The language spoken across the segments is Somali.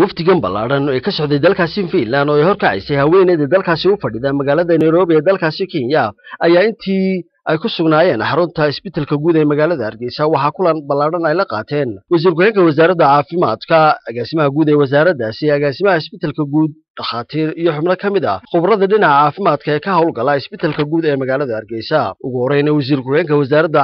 wafdigan ballaadhan ee ka socday dalkaasi finland oo ay horkacaysay haweeneyda dalkaasi u fadhida magaalada nairobi ee dalkaasi kenya ayaa intii ay ku sugnaayeen xarunta isbitaalka guud ee magaalada hargeysa. Waxaa kulan ballaadhan ay la qaateen wasiir ku-xigeenka wasaaradda caafimaadka agaasimaha guud ee wasaaraddaasi agaasimaha isbitaalka guud dhakhaatiir iyo xubno ka mid ah khubrada dhinaca caafimaadka ee ka howlgala isbitaalka guud ee magaalada hargeysa. Ugu horeyna wasiir ku-xigeenka wasaaradda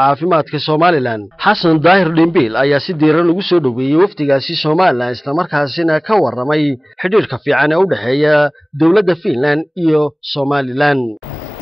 caafimaadka somalilan xasan daahir dhimbiil ayaa si diiran ugu soo dhoweeyey wafdigaasi somalilan islamarkaasina ka warramay xidhiirka fiican ee u dhexeeya dowladda finland iyo somalilan.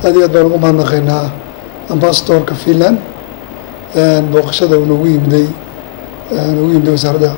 Aad iyo aad baan ugu mahadnaqaynaa ambasadorka finland booqashada uu nagu yimiday nagu yimiday wasaaradda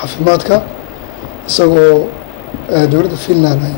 caafimaadka isagoo dowladda finland ay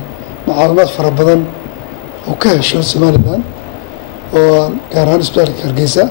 macaawimaad fara badan oo ka hesho somalilan oo gaar ahaan isbitaalka hargeysa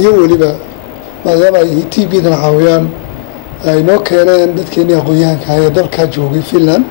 iyo weliba maadaama ay t b dana caawiyaan ay noo keeneen dadkeenii aqoon-yahanka ee dalkaa joogay finland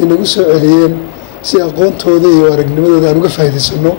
ay nagu soo celiyeen si aqoontooda iyo aragnimadooda aan uga faa'idaysano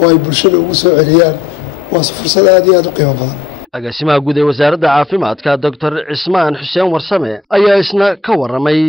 oo ay bulshada ugu soo celiyaan. Waase fursad aad iyo aad u qiimo badan. Agaasimaha guud ee wasaaradda caafimaadka doctor cismaan xuseen warsame ayaa isna ka warramay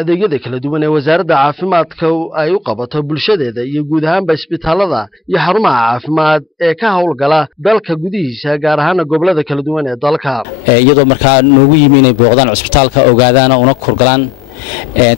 adeegyada kala duwan ee wasaaradda caafimaadka ay u qabato bulshadeeda iyo guud ahaanba isbitaalada iyo xarumaha caafimaad ee ka howlgala dalka gudihiisa gaar ahaana gobollada kala duwan ee dalka. Iyadoo markaa noogu yimi inay booqdaan cusbitaalka ogaadaana una kurgalaan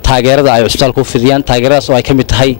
taageerada ay cusbitaalka u fidiyaan taageeradaas oo ay ka mid tahay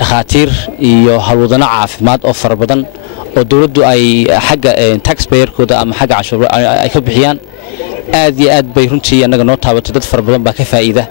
dhakhaatiir iyo hawlwadano caafimaad oo fara badan oo dowladdu ay xagga taxbayerkooda ama xagga cashuur ay ka bixiyaan aad iyo aad bay runtii annaga noo taabatay dad fara badan baa ka faa'iida.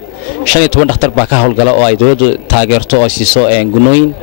Shan iyo toban dhakhtar baa ka howlgala oo ay dowladdu taageerto oo siiso gunooyin.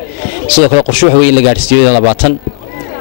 Sidoo kale qorshe in la gaadhsiiyo labaatan.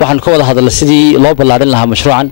Waxaanu ka wada hadalna sidii loo ballaadhin lahaa mashruucan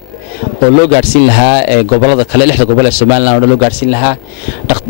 oo loo gaadhsiin lahaa gobollada kale lixda gobol ee somalilan o dhan loo gaadhsiin lahaa.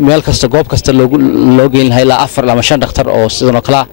Meel kasta goob kasta loo geyn lahaa ilaa afar ama shan dhakhtar oo sidan oo kalea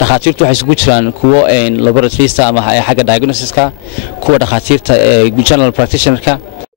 dhakhaatiirtu waxay isugu jiraan kuwo laboratorista ama xagga diagnosiska kuwa dhakhaatiirta general practitionerka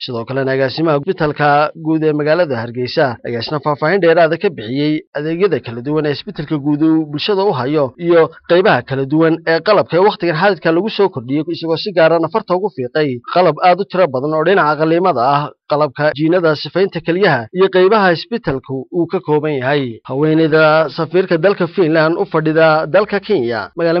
sidoo kalena agaasimaha isbitaalka guud ee magaalada hargeysa ayaa isna faahfaahin dheeraada ka bixiyey adeegyada kala duwan ee isbitaalka guud uu bulshada u hayo iyo qaybaha kala duwan ee qalabka ee wakhtigan xadidka lagu soo kordhiyey isagoo si gaarana farta ugu fiiqay qalab aad u tiro badan oo dhinaca qaliimada ah qalabka jiinada sifaynta keliyaha iyo qaybaha isbitaalku uu ka kooban yahay. Haweeneyda safiirka dalka finland u fadhida dalka kenya magaala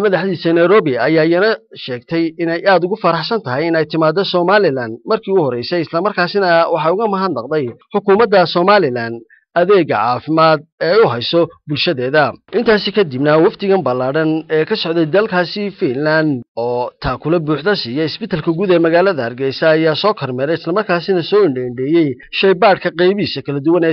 madaxdiisa nairobi ayaa iyana sheegtay inay aad ugu faraxsan tahay in ay timaado somalilan markii u horreysay islamarkaasina waxay uga mahadnaqday xukuumadda somalilan adeega caafimaad ee u hayso bulshadeeda. Intaasi kadibna wafdigan ballaadhan ee ka socday dalkaasi finland oo taakula buuxda siiya isbitaalka guud ee magaalada hargeysa ayaa soo kormeeray islamarkaasina soo indheendheeyey shaybaadhka qaybihiisa kala duwan ee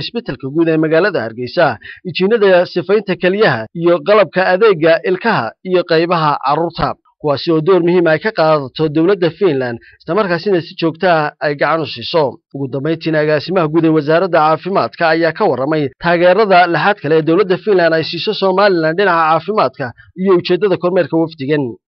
isbitaalka guud ee magaalada hargeysa ijiinada sifaynta keliyaha iyo qalabka adeega ilkaha iyo qaybaha carruurta kuwaasi oo door muhiima ay ka qaadato dowladda finland. Islamarkaasina si joogtaah ay gacan u siiso. Ugu dambayntiina agaasimaha guud ee wasaaradda caafimaadka ayaa ka warramay taageerada lixaad kale ee dowladda finland ay siiso somalilan dhinaca caafimaadka iyo ujeeddada kormeerka wafdigan